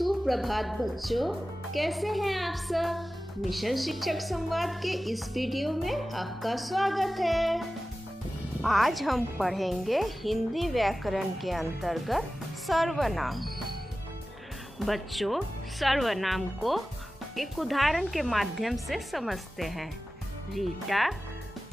सुप्रभात बच्चों, कैसे हैं आप सब? मिशन शिक्षक संवाद के इस वीडियो में आपका स्वागत है। आज हम पढ़ेंगे हिंदी व्याकरण के अंतर्गत सर्वनाम। बच्चों, सर्वनाम को एक उदाहरण के माध्यम से समझते हैं। रीटा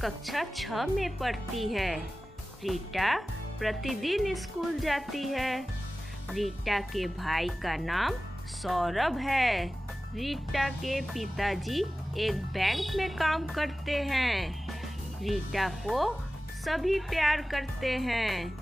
कक्षा छ में पढ़ती है। रीटा प्रतिदिन स्कूल जाती है। रीटा के भाई का नाम सौरभ है। रीटा के पिताजी एक बैंक में काम करते हैं। रीटा को सभी प्यार करते हैं।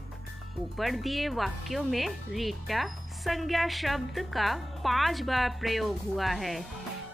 ऊपर दिए वाक्यों में रीटा संज्ञा शब्द का पाँच बार प्रयोग हुआ है।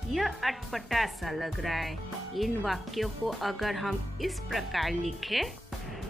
यह अटपटा सा लग रहा है। इन वाक्यों को अगर हम इस प्रकार लिखें,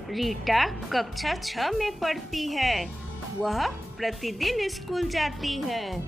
रीटा कक्षा छ में पढ़ती है। वह प्रतिदिन स्कूल जाती है।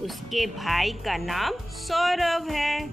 उसके भाई का नाम सौरभ है।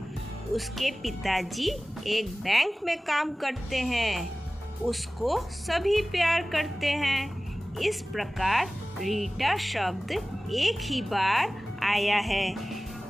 उसके पिताजी एक बैंक में काम करते हैं। उसको सभी प्यार करते हैं। इस प्रकार रीटा शब्द एक ही बार आया है।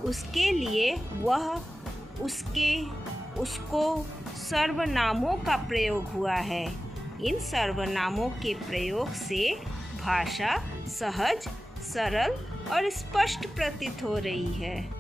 उसके लिए वह उसके, उसको सर्वनामों का प्रयोग हुआ है। इन सर्वनामों के प्रयोग से भाषा सहज, सरल और स्पष्ट प्रतीत हो रही है।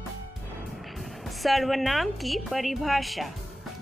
सर्वनाम की परिभाषा,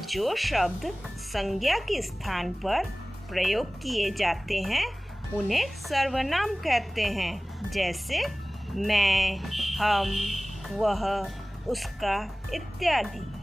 जो शब्द संज्ञा के स्थान पर प्रयोग किए जाते हैं, उन्हें सर्वनाम कहते हैं। जैसे, मैं, हम, वह, उसका इत्यादि।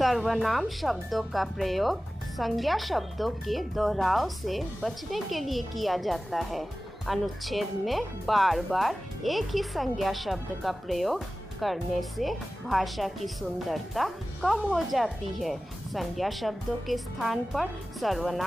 सर्वनाम शब्दों का प्रयोग संज्ञा शब्दों के दोहराव से बचने के लिए किया जाता है। अनुच्छेद में बार बार एक ही संज्ञा शब्द का प्रयोग करने से भाषा की सुंदरता कम हो जाती है। संज्ञा शब्दों के स्थान पर सर्वनाम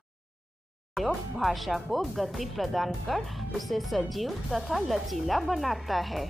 प्रयोग भाषा को गति प्रदान कर उसे सजीव तथा लचीला बनाता है।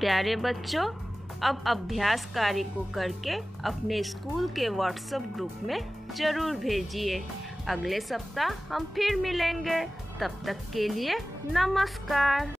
प्यारे बच्चों अब अभ्यास कार्य को करके अपने स्कूल के व्हाट्सएप ग्रुप में ज़रूर भेजिए। अगले सप्ताह हम फिर मिलेंगे। तब तक के लिए नमस्कार।